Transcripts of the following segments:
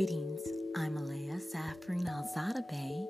Greetings, I'm Aaleyah Zaffreen Alzada Bey,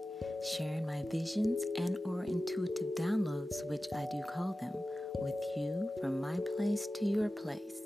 sharing my visions and or intuitive downloads, which I do call them, with you from my place to your place.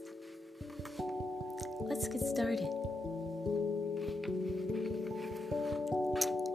Let's get started.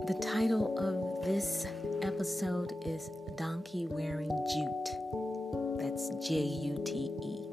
The title of this episode is Donkey Wearing Jute. That's J U T E.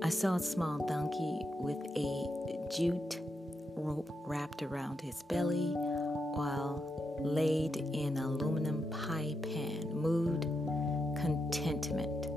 I saw a small donkey with a jute rope wrapped around his belly while laid in aluminum pie pan. Mood contentment.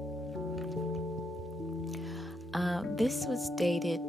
Uh, this was dated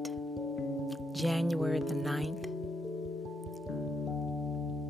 January the 9th,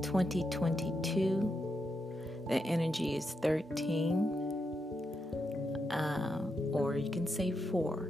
2022. The energy is 13, uh, or you can say 4.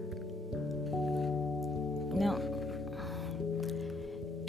Now,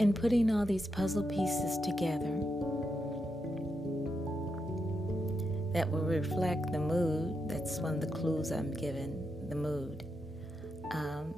in putting all these puzzle pieces together that will reflect the mood, that's one of the clues I'm given the mood. Um,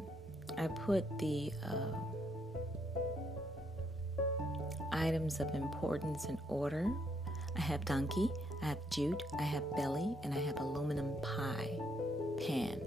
I put the uh, items of importance in order. I have donkey, I have jute, I have belly, and I have aluminum pie pan.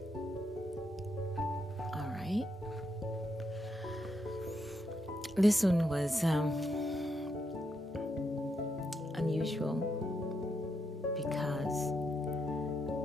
All right. This one was um, unusual because,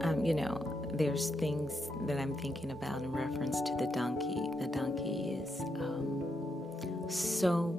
um, you know, there's things that I'm thinking about in reference to the donkey. The donkey is um, so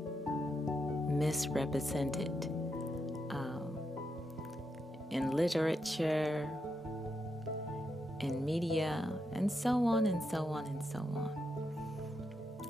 misrepresented um, in literature, in media, and so on and so on and so on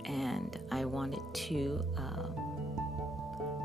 and I wanted to um,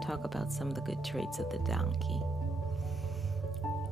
talk about some of the good traits of the donkey.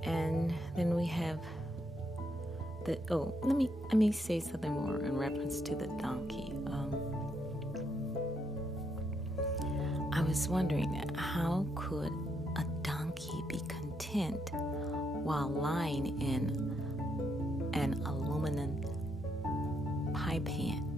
And then we have the oh, let me let me say something more in reference to the donkey. Um, I was wondering how could a donkey be content while lying in an aluminum pie pan?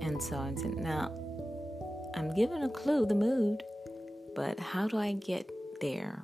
And so said, now I'm given a clue, the mood, but how do I get there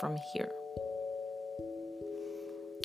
from here?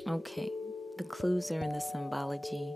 Okay, the clues are in the symbology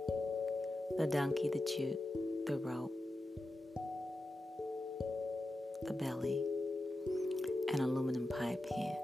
the donkey, the jute, the rope, the belly, and aluminum pie pan.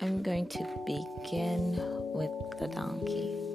I'm going to begin with the donkey.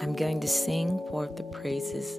I'm going to sing forth the praises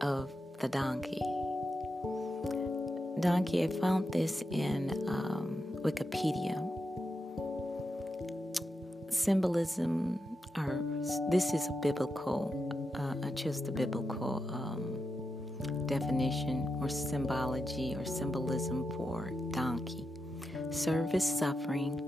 of the donkey. Donkey, I found this in um, Wikipedia. Symbolism, or this is a biblical, uh, I chose the biblical um, definition or symbology or symbolism for donkey service, suffering,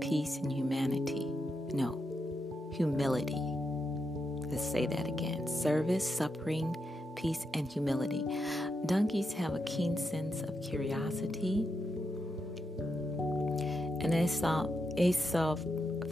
peace, and humanity. No, humility. Let's say that again service, suffering, peace, and humility. Donkeys have a keen sense of curiosity. And Aesop, Aesop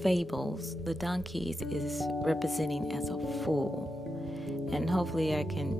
fables, the donkeys is representing as a fool. And hopefully, I can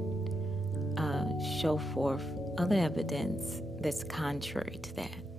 uh, show forth other evidence that's contrary to that.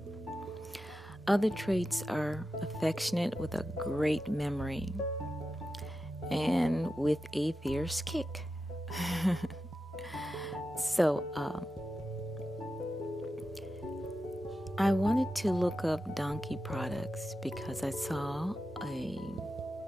Other traits are affectionate with a great memory and with a fierce kick. so, uh, I wanted to look up donkey products because I saw a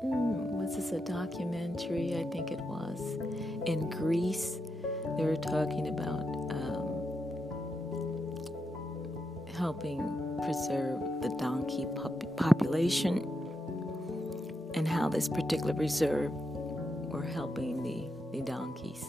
mm, was this a documentary? I think it was in Greece. They were talking about helping preserve the donkey pop- population and how this particular reserve were helping the, the donkeys.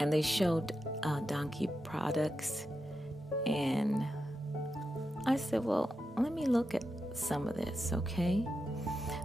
And they showed uh, donkey products, and I said, Well, let me look at some of this, okay?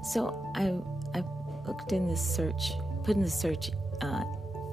So I, I looked in the search, put in the search uh,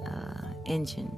uh, engine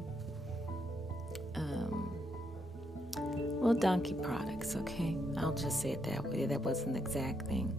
well, donkey products, okay? I'll just say it that way. That wasn't the exact thing.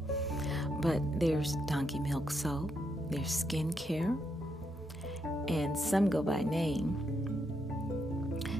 but there's donkey milk soap, there's skincare, and some go by name.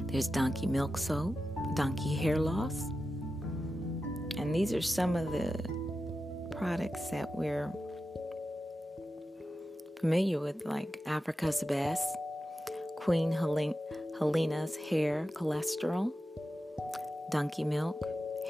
There's donkey milk soap, donkey hair loss, and these are some of the products that we're familiar with, like Africa's Best, Queen Helena's Hair Cholesterol, Donkey Milk,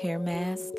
Hair Mask,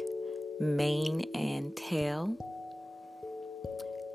Mane and Tail.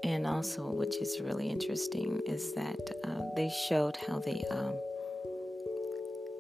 And also, which is really interesting, is that uh, they showed how they um,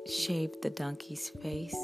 shaved the donkey's face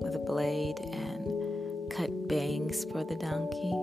with a blade and cut bangs for the donkey.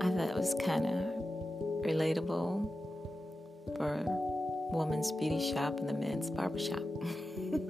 I thought it was kind of relatable for woman's beauty shop and the men's barber shop.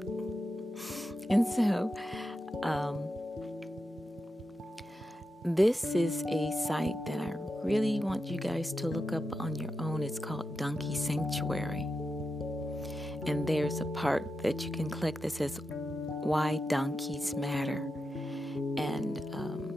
and so, um, this is a site that I really want you guys to look up on your own. It's called Donkey Sanctuary. And there's a part that you can click that says Why Donkeys Matter. And um,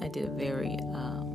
I did a very um,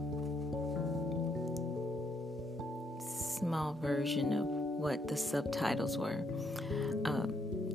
small version of what the subtitles were.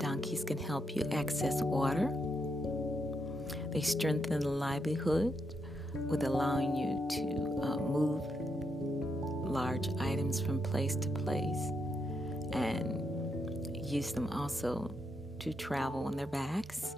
Donkeys can help you access water. They strengthen the livelihood with allowing you to uh, move large items from place to place and use them also to travel on their backs.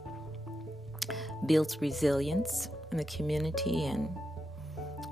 Builds resilience in the community and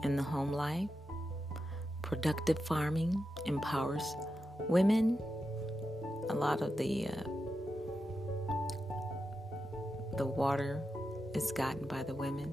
in the home life. Productive farming empowers women. A lot of the uh, the water is gotten by the women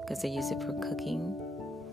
because they use it for cooking,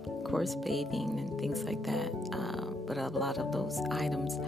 of course, bathing and things like that. Uh, but a lot of those items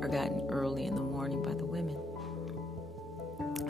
are gotten early in the morning by the women.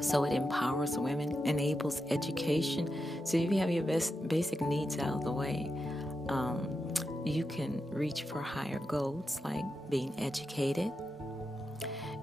So it empowers women, enables education. So if you have your best basic needs out of the way, um, you can reach for higher goals like being educated.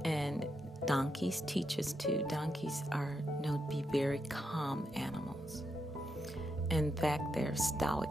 And donkeys teach us to. Donkeys are known to be very calm animals. In fact, they're stoic.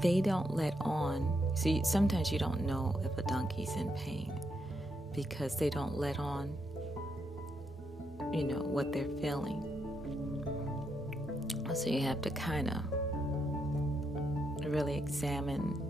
They don't let on. See, sometimes you don't know if a donkey's in pain because they don't let on, you know, what they're feeling. So you have to kind of really examine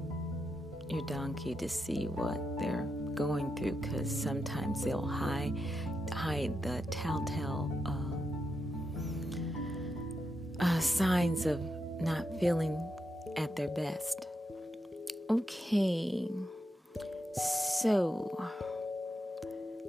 your donkey to see what they're going through because sometimes they'll hide hide the telltale uh, uh, signs of not feeling at their best. Okay, so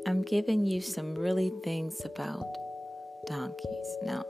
I'm giving you some really things about donkeys. Now,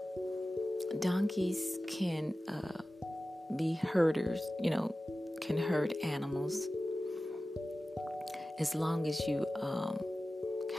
donkeys can uh, be herders, you know, can herd animals as long as you um,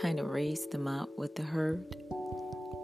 kind of raise them up with the herd.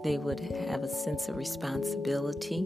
They would have a sense of responsibility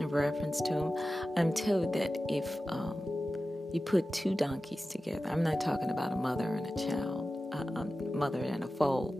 in reference to them. I'm told that if um, you put two donkeys together, I'm not talking about a mother and a child, a, a mother and a foal.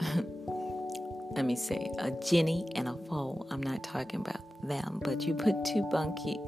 Let me say a Jenny and a foal. I'm not talking about them, but you put two bunky,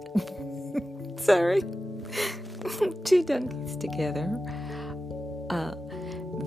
sorry, two donkeys together, uh,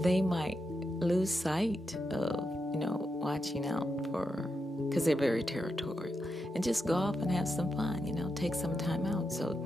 they might lose sight of, you know, watching out for, because they're very territorial, and just go off and have some fun, you know, take some time out. So,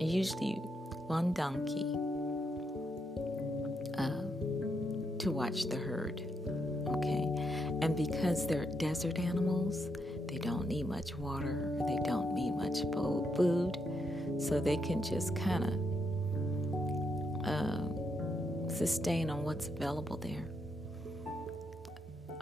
usually one donkey uh, to watch the herd, okay? And because they're desert animals, they don't need much water, they don't need much food, so they can just kind of uh, sustain on what's available there.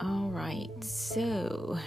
All right, so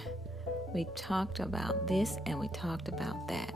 we talked about this and we talked about that.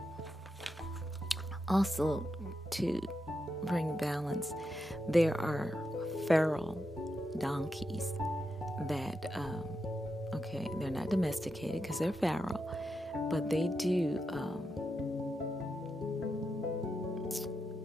Also, to bring balance, there are feral donkeys that um, okay, they're not domesticated because they're feral, but they do um,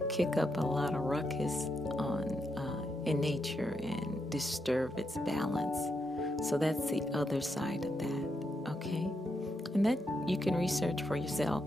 kick up a lot of ruckus in nature and disturb its balance. So that's the other side of that, okay? And that you can research for yourself.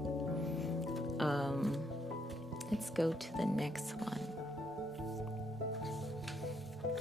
Um, let's go to the next one.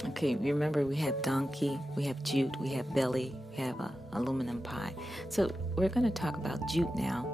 Okay, remember we have donkey, we have jute, we have belly, we have uh, aluminum pie. So we're going to talk about jute now.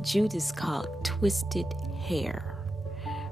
Jute is called twisted hair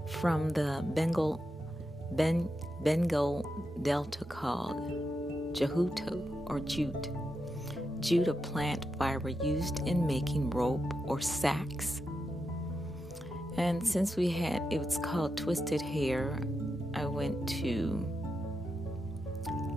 from the Bengal ben, Bengal Delta called jahuto or jute. Jute, a plant fiber used in making rope or sacks. And since we had it was called twisted hair, I went to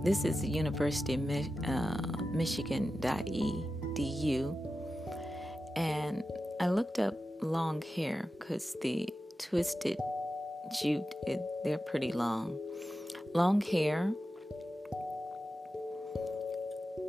this is the University of Mi- uh, Michigan.edu, and I looked up long hair because the twisted jute it, they're pretty long. Long hair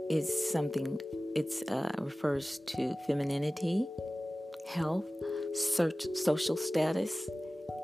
is something. It uh, refers to femininity, health, search, social status,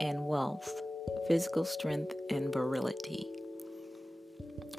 and wealth, physical strength, and virility.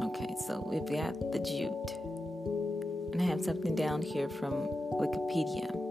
Okay, so we've got the jute. And I have something down here from Wikipedia.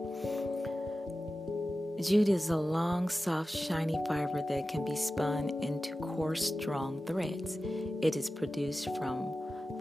Jute is a long, soft, shiny fiber that can be spun into coarse, strong threads. It is produced from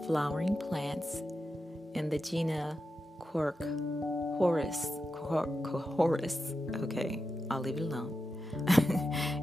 flowering plants in the genus Cork Horus. Horus. Okay, I'll leave it alone.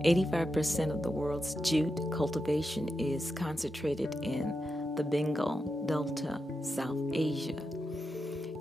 85% of the world's jute cultivation is concentrated in the Bengal Delta, South Asia.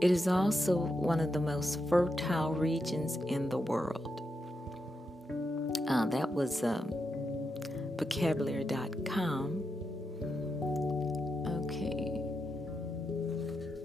It is also one of the most fertile regions in the world. Uh, that was um, vocabulary.com. Okay.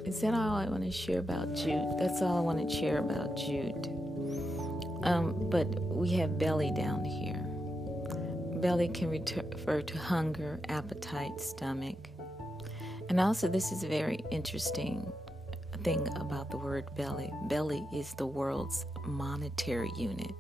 Is that all I want to share about jute? That's all I want to share about jute. Um, but we have belly down here. Belly can refer to hunger, appetite, stomach. And also, this is very interesting thing about the word belly. Belly is the world's monetary unit.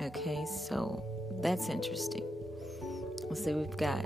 Okay, so that's interesting. So we've got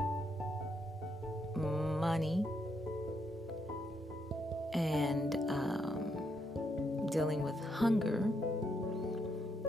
money and um, dealing with hunger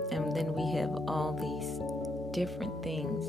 and then we have all these different things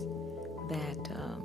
that um,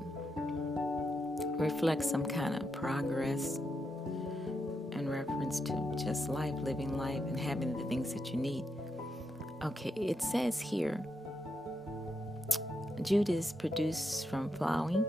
reflect some kind of progress reference to just life, living life, and having the things that you need. Okay, it says here jute is produced from flowering,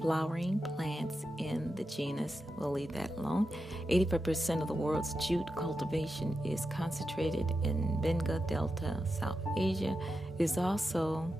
flowering plants in the genus. We'll leave that alone. 85% of the world's jute cultivation is concentrated in Bengal Delta, South Asia. Is also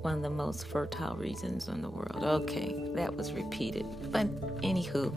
one of the most fertile regions in the world. Okay, that was repeated. But anywho,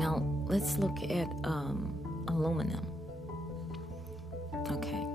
now let's look at um, aluminum. Okay,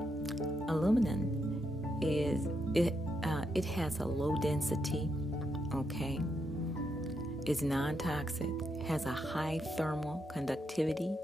aluminum is it. Uh, it has a low density. Okay, is non-toxic. Has a high thermal conductivity.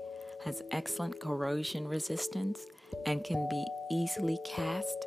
Has excellent corrosion resistance and can be easily cast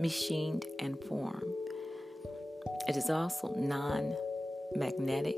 machined, and formed. It is also non magnetic,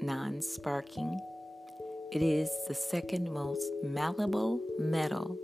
non sparking. It is the second most malleable metal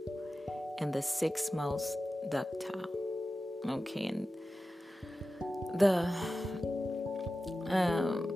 and the sixth most ductile. Okay, and the um,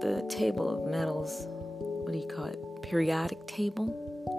the table of metals, what do you call it? Periodic table.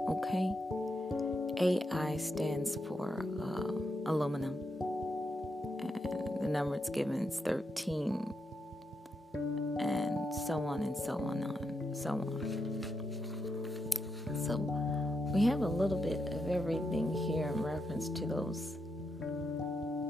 Okay, AI stands for uh, aluminum, and the number it's given is 13, and so on and so on and so on. So we have a little bit of everything here in reference to those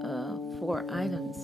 uh, four items.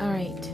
All right.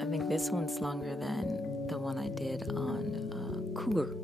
I think this one's longer than the one I did on uh, cougar.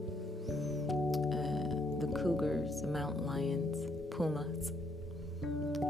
Uh, the cougars, the mountain lions, pumas.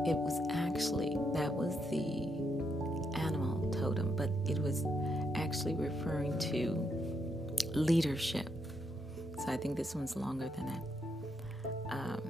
It was actually, that was the animal totem, but it was actually referring to leadership. So I think this one's longer than that. Um,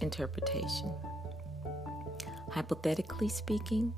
interpretation. Hypothetically speaking,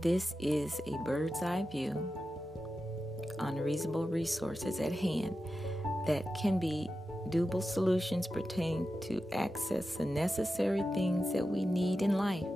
this is a bird's eye view on reasonable resources at hand that can be doable solutions pertain to access the necessary things that we need in life,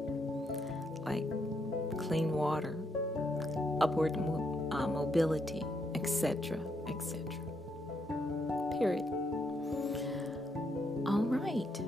like clean water, upward mo- uh, mobility, etc., etc. Period. All right.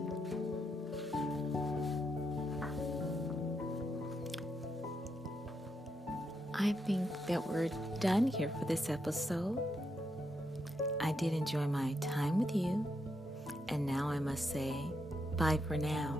I think that we're done here for this episode. I did enjoy my time with you, and now I must say bye for now.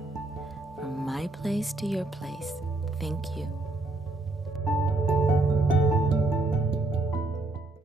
From my place to your place, thank you.